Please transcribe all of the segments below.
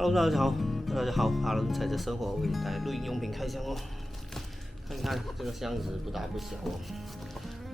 Hello，大家好，大家好，阿伦踩着生活为你带来录音用品开箱哦。看看这个箱子不大不小哦，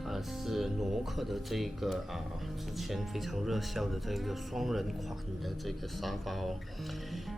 啊是挪克的这个啊之前非常热销的这个双人款的这个沙发哦，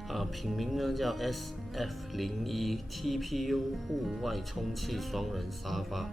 啊品名呢叫 S F 零一 T P U 户外充气双人沙发，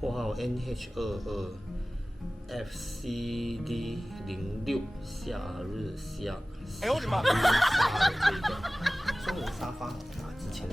货号 N H 二二 F C D 零六夏日夏。哎呦我的妈！这个双人沙发啊，之前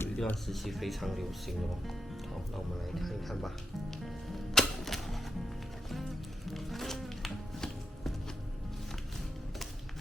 有一段时期非常流行哦。好，那我们来看一看吧。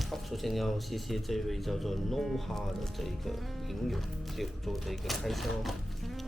好，首先要谢谢这位叫做 No Ha 的这一个影友给我做的一个开箱哦。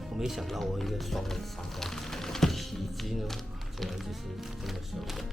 我没想到我一个双人沙发体积呢，竟然就是这么小的。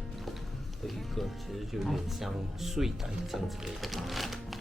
的一个其实就有点像睡袋这样子的一个。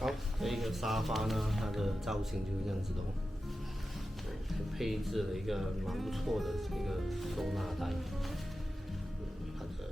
好，这一个沙发呢，它的造型就是这样子的哦。配置了一个蛮不错的这个收纳袋，它的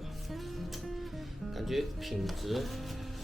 感觉品质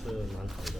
是蛮好的。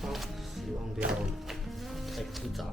好，希望不要太复杂。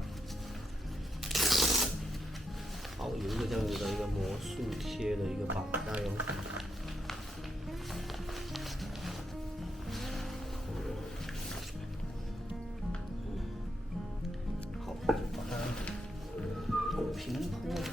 好有一个这样子的一个魔术贴的一个绑带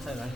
再来。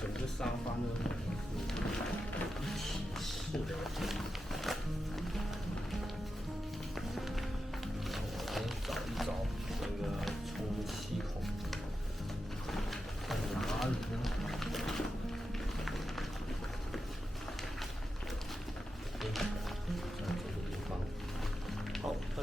整个沙发呢是一体式的。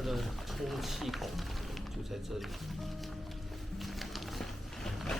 好，它的充气孔就在这里。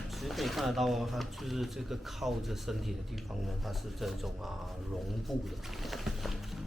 其实可以看得到哦，它就是这个靠着身体的地方呢，它是这种啊绒布的。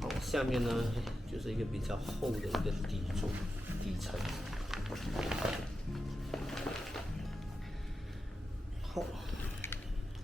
好，下面呢就是一个比较厚的一个底座底层。好，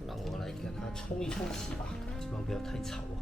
让我来给它冲一冲洗吧，千万不要太吵哦。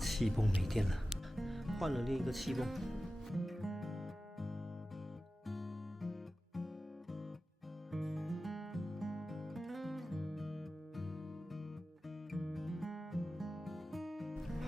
气泵没电了。换了另一个气泵。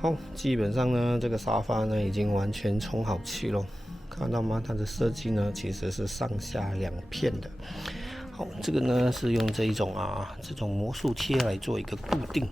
好，基本上呢，这个沙发呢已经完全充好气了，看到吗？它的设计呢其实是上下两片的。好，这个呢是用这一种啊这种魔术贴来做一个固定。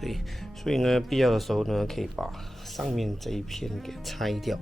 对，所以呢必要的时候呢可以把。上面这一片给拆掉，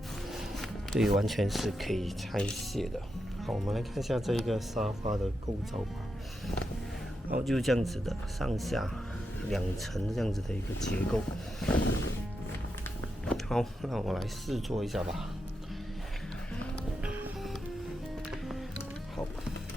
对，完全是可以拆卸的。好，我们来看一下这一个沙发的构造吧。然后就是这样子的，上下两层这样子的一个结构。好，那我来试坐一下吧。好，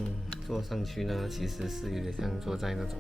嗯，坐上去呢，其实是有点像坐在那种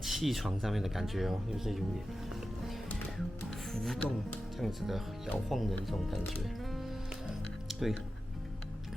气床上面的感觉哦，就是有点。浮动这样子的摇晃的一种感觉，对。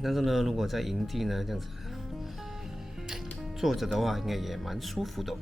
但是呢，如果在营地呢这样子坐着的话，应该也蛮舒服的。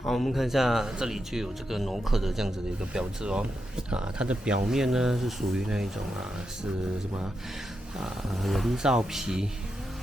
好，我们看一下这里就有这个诺克的这样子的一个标志哦。啊，它的表面呢是属于那一种啊，是什么啊？人造皮、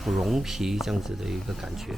绒皮这样子的一个感觉。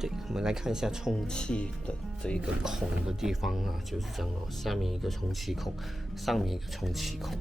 对，我们来看一下充气的这一个孔的地方啊，就是这样哦。下面一个充气孔，上面一个充气孔。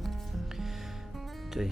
对，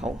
好，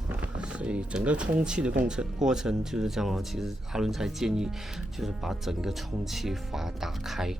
所以整个充气的过程过程就是这样哦。其实阿伦才建议，就是把整个充气阀打开，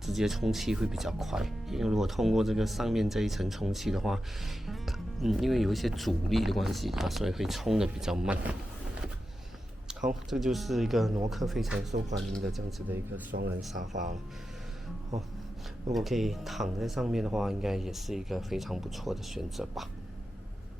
直接充气会比较快。因为如果通过这个上面这一层充气的话，嗯，因为有一些阻力的关系啊，所以会充的比较慢。好，这就是一个挪克非常受欢迎的这样子的一个双人沙发哦。哦，如果可以躺在上面的话，应该也是一个非常不错的选择吧。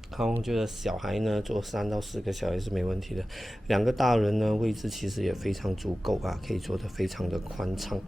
好，我觉得小孩呢坐三到四个小孩是没问题的，两个大人呢位置其实也非常足够啊，可以坐得非常的宽敞。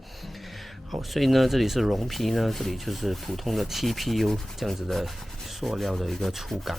好，所以呢这里是绒皮呢，这里就是普通的 TPU 这样子的塑料的一个触感。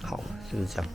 好，就是这样。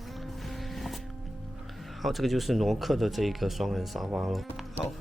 好，这个就是挪克的这一个双人沙发喽。好，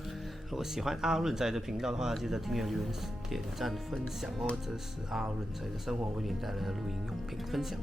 如果喜欢阿润仔的频道的话，记得订阅、留言、点赞、分享哦。这是阿润仔的生活为你带来的露营用品分享。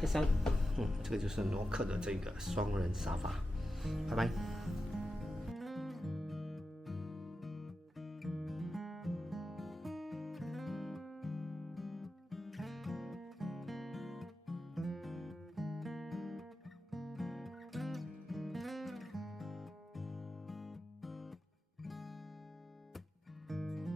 开箱，嗯，这个就是挪克的这个双人沙发，拜拜。